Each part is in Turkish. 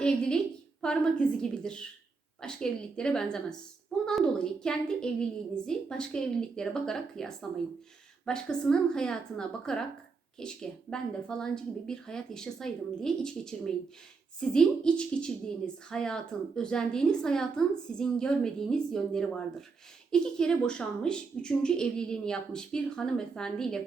Evlilik parmak izi gibidir. Başka evliliklere benzemez. Bundan dolayı kendi evliliğinizi başka evliliklere bakarak kıyaslamayın. Başkasının hayatına bakarak keşke ben de falancı gibi bir hayat yaşasaydım diye iç geçirmeyin. Sizin iç geçirdiğiniz hayatın, özendiğiniz hayatın sizin görmediğiniz yönleri vardır. İki kere boşanmış, üçüncü evliliğini yapmış bir hanımefendiyle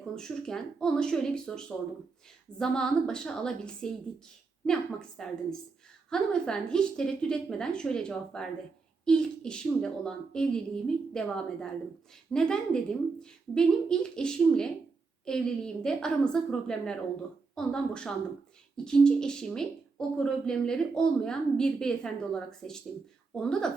konuşurken ona şöyle bir soru sordum. Zamanı başa alabilseydik ne yapmak isterdiniz? Hanımefendi hiç tereddüt etmeden şöyle cevap verdi. İlk eşimle olan evliliğimi devam ederdim. Neden dedim? Benim ilk eşimle evliliğimde aramızda problemler oldu. Ondan boşandım. İkinci eşimi o problemleri olmayan bir beyefendi olarak seçtim. Onda da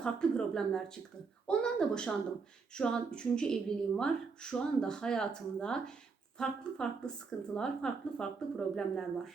farklı problemler çıktı. Ondan da boşandım. Şu an üçüncü evliliğim var. Şu anda hayatımda farklı farklı sıkıntılar, farklı farklı problemler var.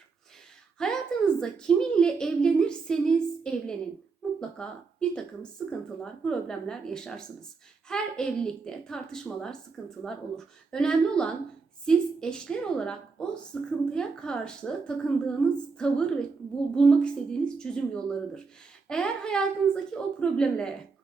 Hayatınızda kiminle evlenirseniz evlenin. Mutlaka bir takım sıkıntılar, problemler yaşarsınız. Her evlilikte tartışmalar, sıkıntılar olur. Önemli olan siz eşler olarak o sıkıntıya karşı takındığınız tavır ve bul- bulmak istediğiniz çözüm yollarıdır. Eğer hayatınızdaki o problemlere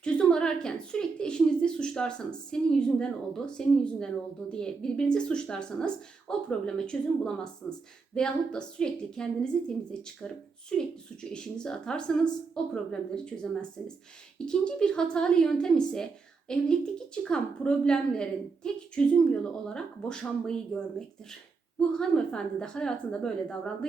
çözüm ararken sürekli eşinizi suçlarsanız, senin yüzünden oldu, senin yüzünden oldu diye birbirinizi suçlarsanız o probleme çözüm bulamazsınız. Veyahut da sürekli kendinizi temize çıkarıp sürekli suçu eşinize atarsanız o problemleri çözemezsiniz. İkinci bir hatalı yöntem ise evlilikteki çıkan problemlerin tek çözüm yolu olarak boşanmayı görmektir. Bu hanımefendi de hayatında böyle davrandığı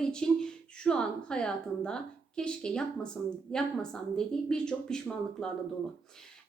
için şu an hayatında keşke yapmasam, yapmasam dediği birçok pişmanlıklarla dolu.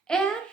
Eğer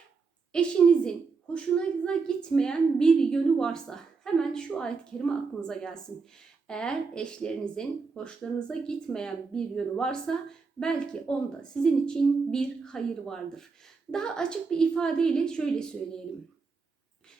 eşinizin hoşunuza gitmeyen bir yönü varsa hemen şu ayet-i kerime aklınıza gelsin. Eğer eşlerinizin hoşlarınıza gitmeyen bir yönü varsa belki onda sizin için bir hayır vardır. Daha açık bir ifadeyle şöyle söyleyelim.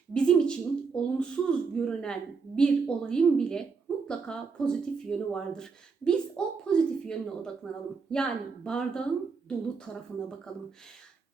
Bizim için olumsuz görünen bir olayın bile mutlaka pozitif yönü vardır. Biz o pozitif yönüne odaklanalım. Yani bardağın dolu tarafına bakalım.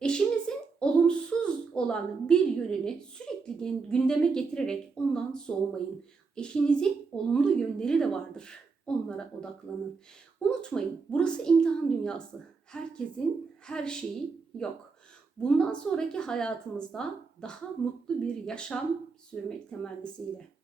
Eşinizin olumsuz olan bir yönünü sürekli gün- gündeme getirerek ondan soğumayın. Eşinizin olumlu yönleri de vardır. Onlara odaklanın. Unutmayın, burası imtihan dünyası. Herkesin her şeyi yok. Bundan sonraki hayatımızda daha mutlu bir yaşam sürmek temennisiyle.